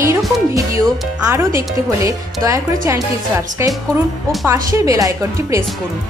এরকম ভিডিও আরও দেখতে হলে দয়া করে চ্যানেলটি সাবস্ক্রাইব করুন ও পাশের বেল আইকনটি প্রেস করুন।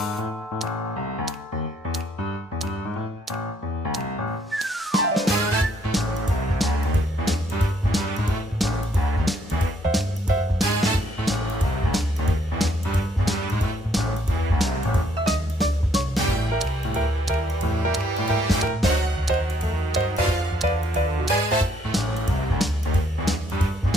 Thank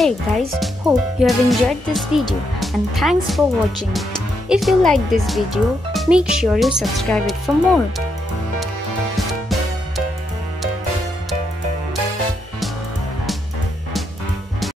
Hey guys, hope you have enjoyed this video and thanks for watching it. If you like this video, make sure you subscribe it for more.